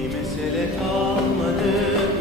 Bir mesele kalmadı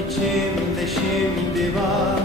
içimde şimdi var.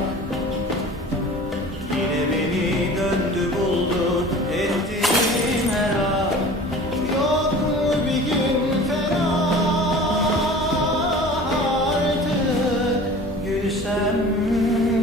Yine beni döndü buldu ettiğim her an. Yok mu bir gün ferah? Artık Gülsem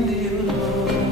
diyorum.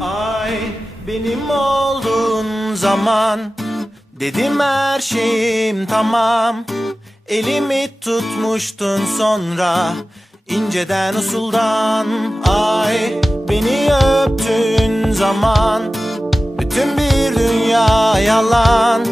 Ay benim olduğun zaman Dedim her şeyim tamam. Elimi tutmuştun sonra. İnceden usuldan Ay beni öptüğün zaman. Bütün bir dünya yalan.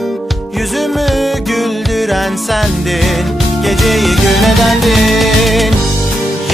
Yüzümü güldüren sendin. Geceyi gün edendin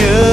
Yıllar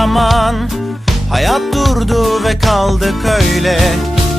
zaman Hayat durdu ve kaldık öyle.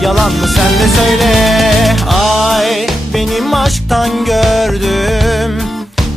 Yalan mı sen de söyle. Ay benim aşktan gördüm.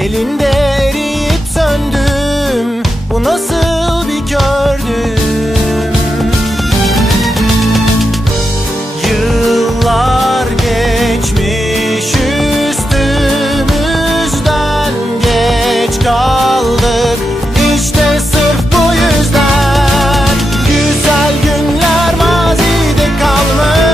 Elinde eriyip söndüm. Bu nasıl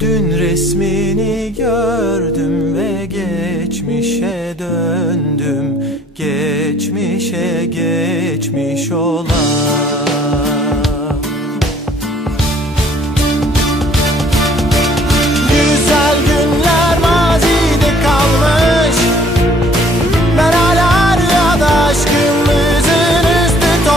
Dün resmini gördüm ve geçmişe döndüm. Geçmişe geçmiş ola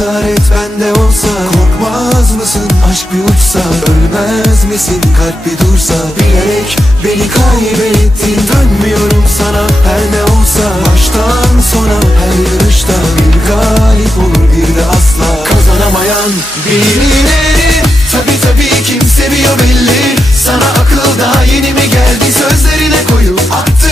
cesaret bende olsa Korkmaz mısın? Aşk bir uçsa Ölmez misin? Kalp bir dursa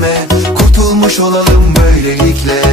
deme Kurtulmuş olalım böylelikle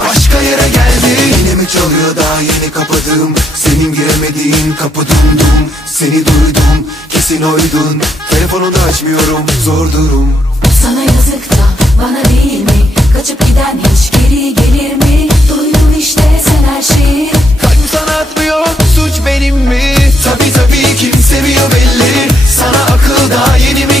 Giremediğin kapı dum dum Seni duydum kesin oydun Telefonunu açmıyorum zor durum Sana yazık da bana değil mi? Kaçıp giden hiç geri gelir mi? Duydum işte sen her şeyi Kalbim sana atmıyor suç benim mi? Tabi tabi kim seviyor belli Sana akıl daha yeni mi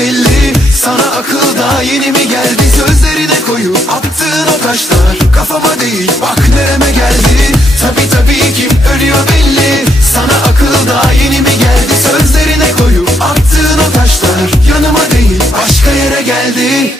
belli. Sana akıl daha yeni mi geldi? Sözlerine koyup attığın o taşlar. Kafama değil bak nereme geldi? Tabi tabi kim ölüyor belli. Sana akıl daha yeni mi geldi? Sözlerine koyup attığın o taşlar. Yanıma değil başka yere geldi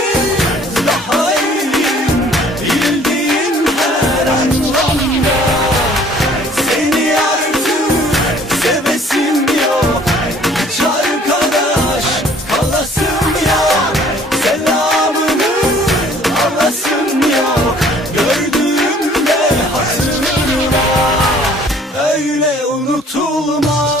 unutulmaz.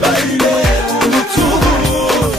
Böyle unutulur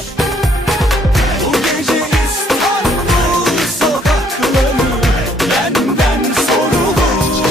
Bu gece İstanbul sokakları Benden sorulur.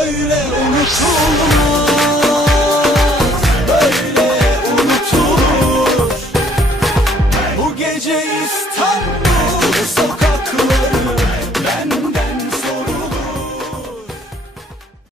Öyle unutulmaz.